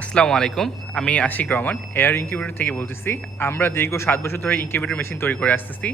আসসালামু আলাইকুম, আমি আশিক রহমান, এয়ার ইনকিউবেটর থেকে বলতেছি। আমরা দীর্ঘ সাত বছর ধরে ইনকিউবেটর মেশিন তৈরি করে আসতেছি।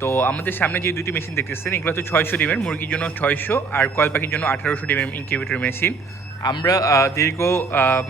তো আমাদের সামনে যে দুটি মেশিন দেখতেছেন, এগুলো হচ্ছে ছয়শো ডিমের মুরগির জন্য ছয়শো আর কয়েল পাখির জন্য আঠারোশো ডিমের ইনকিউবেটর মেশিন। আমরা দীর্ঘ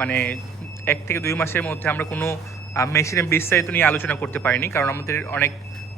মানে এক থেকে দুই মাসের মধ্যে আমরা কোনো মেশিনের বিস্তারিত নিয়ে আলোচনা করতে পারিনি, কারণ আমাদের অনেক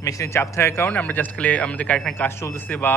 মেশিনের চাপ থাকার কারণে আমরা জাস্ট খালি আমাদের কারখানায় কাজ চলতেছে বা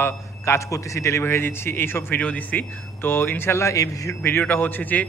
কাজ করতেছি ডেলিভারি দিচ্ছি এইসব ভিডিও দিচ্ছি। তো ইনশাল্লাহ এই ভিডিওটা হচ্ছে যে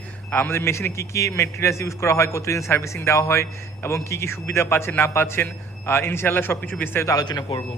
আমাদের মেশিনে কী কী মেটেরিয়ালস ইউজ করা হয় কতদিন সার্ভিসিং দেওয়া হয় এবং কী কী সুবিধা পাচ্ছেন না পাচ্ছেন ইনশাল্লাহ সব কিছু বিস্তারিত আলোচনা করব।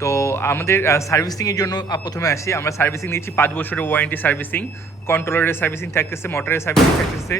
তো আমাদের সার্ভিসিংয়ের জন্য প্রথমে আসি। আমরা সার্ভিসিং নিচ্ছি পাঁচ বছরের ওয়ারেন্টি সার্ভিসিং কন্ট্রোলারের সার্ভিসিং থাকতেছে মোটরের সার্ভিসিং থাকতেছে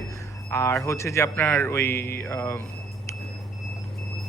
আর হচ্ছে যে আপনার ওই আহ,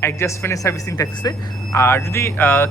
অ্যাডজাস্ট ফ্যানের সার্ভিসিং থাকছে আর যদি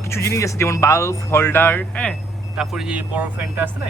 কিছু জিনিস আছে যেমন বাল্ব হোল্ডার হ্যাঁ তারপরে যে বড় ফ্যানটা আছে না,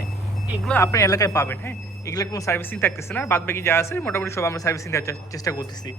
এগুলো আপনার এলাকায় পাবেন হ্যাঁ? এগুলো কোনো সার্ভিসিং থাকতেছে না বাদ বাকি যা আছে মোটামুটি সব আমরা সার্ভিসিং দেওয়ার চেষ্টা করতেছি।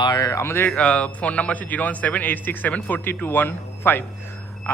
আর আমাদের ফোন নাম্বার হচ্ছে zero one seven eight six seven forty two one five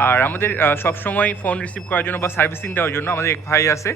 আর আমাদের সবসময় ফোন রিসিভ করার জন্য বা সার্ভিসিং দেওয়ার জন্য আমাদের এক ভাই আছে,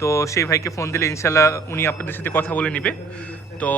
তো সেই ভাইকে ফোন দিলে ইনশাল্লাহ উনি আপনাদের সাথে কথা বলে নেবে। তো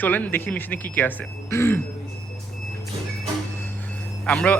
চলেন দেখি মেশিনে কী কী আছে। আমরা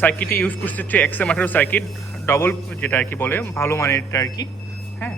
সার্কিটে ইউজ করতে হচ্ছে এক্সএম আঠারো সার্কিট ডবল যেটা আর কি বলে, ভালো মানেরটা আর কি হ্যাঁ?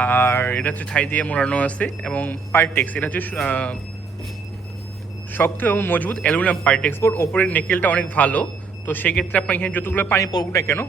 আর এটা হচ্ছে ছাই দিয়ে মোড়ানো আছে এবং পার্টেক্স এটা হচ্ছে শক্ত এবং মজবুত অ্যালুমিনিয়াম পার্টেক্স বোর্ড ওপরের নেকেলটা অনেক ভালো, তো সেক্ষেত্রে আপনার এখানে যতগুলো পানি পড়ুক না কেন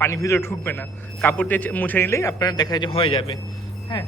পানি ভিতরে ঢুকবে না। কাপড় দিয়ে মুছে নিলেই আপনার দেখা যায় যে হয়ে যাবে হ্যাঁ?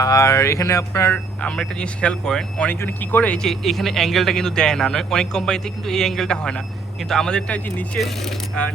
আর এখানে আপনার, আমরা একটা জিনিস খেয়াল করেন অনেকজন কি করে, এই যে এখানে অ্যাঙ্গেলটা কিন্তু দেয় না, নয়, অনেক কোম্পানিতে কিন্তু এই অ্যাঙ্গেলটা হয় না। কিন্তু আমাদেরটা যে নিচে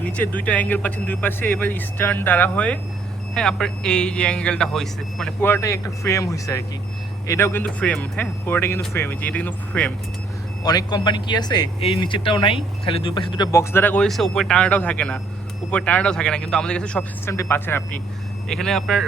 নিচে দুইটা অ্যাঙ্গেল পাচ্ছেন দুই পাশে, এবার স্টার্ন দ্বারা হয়ে হ্যাঁ আপনার এই যে অ্যাঙ্গেলটা হয়েছে মানে পুরোটাই একটা ফ্রেম হয়েছে আর কি। এটাও কিন্তু ফ্রেম হ্যাঁ পুরোটা কিন্তু ফ্রেম এটা কিন্তু ফ্রেম অনেক কোম্পানি কি আছে, এই নিচেরটাও নাই, খালি দুই পাশে দুটো বক্স দ্বারা করেছে, উপরে টানাটাও থাকে না, উপরে টানাটাও থাকে না, কিন্তু আমাদের কাছে সব সিস্টেমটাই পাচ্ছেন আপনি। এখানে আপনার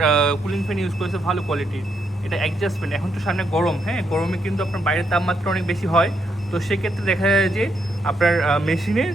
কুলিং ফ্যান ইউজ করেছে, ভালো কোয়ালিটির এটা অ্যাডজাস্টমেন্ট এখন তো সামনে গরম হ্যাঁ গরমে কিন্তু আপনার বাইরের তাপমাত্রা অনেক বেশি হয়, তো সেক্ষেত্রে দেখা যায় যে আপনার মেশিনে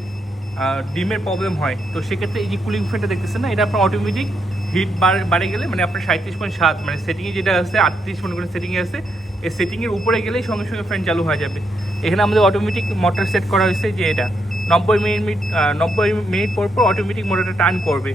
ডিমের প্রবলেম হয়। তো সেক্ষেত্রে এই যে কুলিং ফ্যানটা দেখতেছেন না, এটা আপনার অটোমেটিক হিট বাড়ে গেলে মানে আপনার সাঁত্রিশ পয়েন্ট সাত মানে সেটিংয়ে যেটা আছে, আটত্রিশ মনে করে সেটিংয়ে আছে, এই সেটিংয়ের উপরে গেলেই সঙ্গে সঙ্গে ফ্যান চালু হয়ে যাবে। এখানে আমাদের অটোমেটিক মোটর সেট করা হয়েছে যে এটা। নব্বই মিনিট নব্বই মিনিট পর পর অটোমেটিক মোটরটা টার্ন করবে।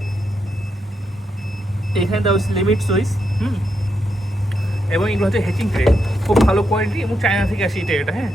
এখানে দেওয়া হচ্ছে লিমিট সুইচ হুম? এবং এগুলো হচ্ছে হ্যাচিং ট্রে খুব ভালো কোয়ালিটি এবং চায়না থেকে আসে এটা এটা হ্যাঁ?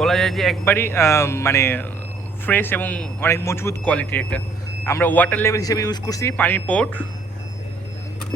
বলা যায় যে একবারই মানে ফ্রেশ এবং অনেক মজবুত কোয়ালিটির একটা। আমরা ওয়াটার লেভেল হিসেবে ইউজ করছি, পানির পোর্ট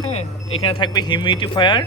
হ্যাঁ এখানে থাকবে হিউমিডিফায়ার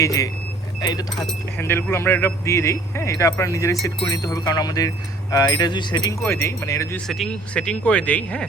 এই যে এটা হাত হ্যান্ডেলগুলো আমরা এটা দিয়ে দিই। হ্যাঁ এটা আপনারা নিজেরাই সেট করে নিতে হবে, কারণ আমাদের এটা যদি সেটিং করে দিই মানে এটা যদি সেটিং সেটিং করে দেই হ্যাঁ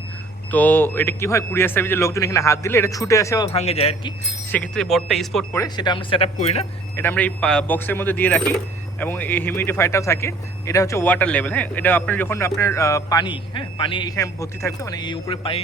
তো এটা কী হয়, কুরিয়ার সার্ভিসের লোকজন এখানে হাত দিলে এটা ছুটে আসে বা ভাঙে যায় আর কি। সেক্ষেত্রে বটটা স্পট করে সেটা আমরা সেট আপ করি না। এটা আমরা এই বক্সের মধ্যে দিয়ে রাখি। এবং এই হিউমিডিফায়ারটাও থাকে। এটা হচ্ছে ওয়াটার লেভেল হ্যাঁ? এটা আপনার যখন আপনার পানি হ্যাঁ? পানি এখানে ভর্তি থাকবে মানে এই উপরে পানি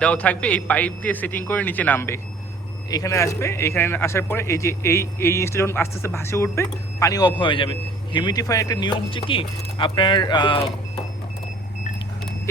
দেওয়া থাকবে, এই পাইপ দিয়ে সেটিং করে নিচে নামবে। এখানে আসবে, এখানে আসার পরে এই যে এই এই জিনিসটা যখন আস্তে আস্তে ভাসে উঠবে, পানি অফ হয়ে যাবে। হিউমিডিফায়ার একটা নিয়ম হচ্ছে কি, আপনার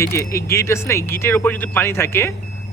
এই যে এই গেট আছে না, এই গিটের ওপর যদি পানি থাকে,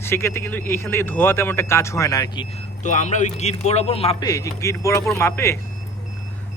সেক্ষেত্রে কিন্তু এইখান থেকে ধোয়া তেমন একটা কাজ হয় না আর কি। তো আমরা ওই গিট বরাবর মাপে, যে গিট বরাবর মাপে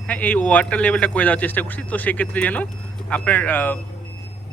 হ্যাঁ এই ওয়াটার লেভেলটা করে দেওয়ার চেষ্টা করছি। তো সেক্ষেত্রে যেন আপনার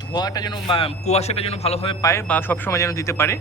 ধোয়াটা যেন কুয়াশাটা যেন ভালোভাবে পায় বা সবসময় যেন দিতে পারে।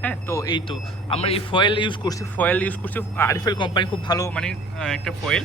হ্যাঁ তো এই তো। আমরা এই ফয়েল ইউজ করছি ফয়েল ইউজ করছি। আরএফএল কোম্পানি খুব ভালো মানে একটা ফয়েল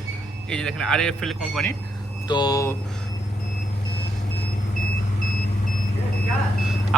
এই যে দেখেন আরএফএল কোম্পানির তো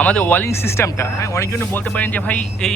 আমাদের ওয়ালিং সিস্টেমটা হ্যাঁ অনেকজনে বলতে পারেন যে, ভাই, এই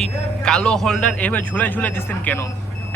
কালো হোল্ডার এভাবে ঝুলে ঝুলে দিচ্ছেন কেন?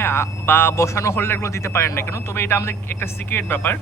হ্যাঁ বা বসানো হোল্ডারগুলো দিতে পারেন না কেন? তবে এটা আমাদের একটা সিক্রেট ব্যাপার।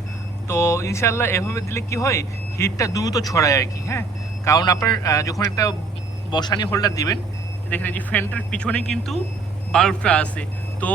তো ইনশাল্লাহ এভাবে দিলে কি হয়? হিটটা দ্রুত ছড়ায় আর কি হ্যাঁ? কারণ আপনার যখন একটা বসানি হোল্ডার দিবেন, দেখেন যে ফ্যানটার পিছনে কিন্তু বাল্বটা আছে। তো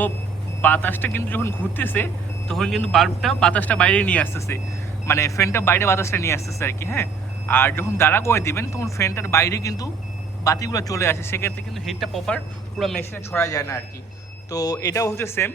বাতাসটা কিন্তু যখন ঘুরতেছে, তখন কিন্তু বাল্বটা বাতাসটা বাইরে নিয়ে আসতেছে। মানে ফ্যানটা বাইরে বাতাসটা নিয়ে আসতেছে আর কি হ্যাঁ? আর যখন দাঁড়া করে দিবেন, তখন ফ্যানটার বাইরে কিন্তু বাতিগুলো চলে আসে। সেক্ষেত্রে কিন্তু হিটটা প্রপার পুরো মেশিনে ছড়া যায় না আর কি। তো এটাও হচ্ছে সেম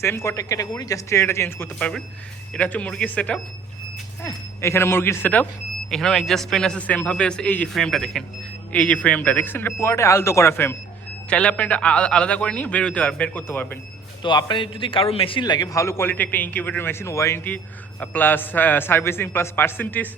সেম কটা ক্যাটাগরি জাস্ট এটা চেঞ্জ করতে পারবেন। এটা হচ্ছে মুরগির সেট হ্যাঁ এখানে মুরগির সেট আপ এখানেও অ্যাডজাস্ট ফ্রেম আছে সেমভাবে আছে। এই যে ফ্রেমটা দেখেন, এই যে ফ্রেমটা দেখছেন, এটা পুরোটা আলতো করা ফ্রেম চাইলে আপনি এটা আলাদা করে নিয়ে বেরোতে পার বের করতে পারবেন। তো আপনাদের যদি কারও মেশিন লাগে, ভালো কোয়ালিটি একটা incubator machine warranty plus servicing plus percentage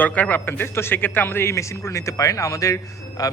দরকার আপনাদের, তো সেক্ষেত্রে আমাদের এই মেশিনগুলো নিতে পারেন। আমাদের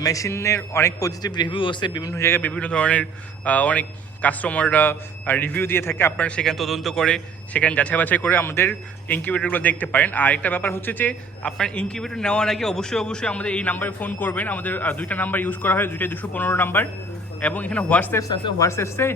মেশিনের অনেক পজিটিভ রিভিউ আছে, বিভিন্ন জায়গায় বিভিন্ন ধরনের অনেক কাস্টমাররা রিভিউ দিয়ে থাকে, আপনারা সেখানে তদন্ত করে, সেখানে যাচাই বাছাই করে আমাদের ইনকিউবেটরগুলো দেখতে পারেন। আর একটা ব্যাপার হচ্ছে যে, আপনার ইনকিউবেটর নেওয়ার আগে অবশ্যই অবশ্যই আমাদের এই নাম্বারে ফোন করবেন। আমাদের দুইটা নাম্বার ইউজ করা হয় দুইটা দুশো পনেরো নাম্বার এবং এখানে হোয়াটসঅ্যাপস আছে হোয়াটসঅ্যাপসে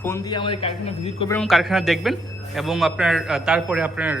ফোন দিয়ে আমাদের কারখানা ভিজিট করবেন এবং কারখানা দেখবেন এবং আপনার তারপরে আপনার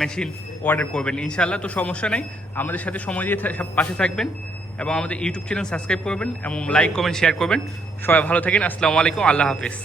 মেশিন অর্ডার করবেন। ইনশাল্লাহ তো সমস্যা নেই। আমাদের সাথে সময় দিয়ে পাশে থাকবেন। এবং আমাদের ইউটিউব চ্যানেল সাবস্ক্রাইব করবেন এবং লাইক কমেন্ট শেয়ার করবেন। সবাই ভালো থাকেন। আসসালামু আলাইকুম। আল্লাহ হাফিজ।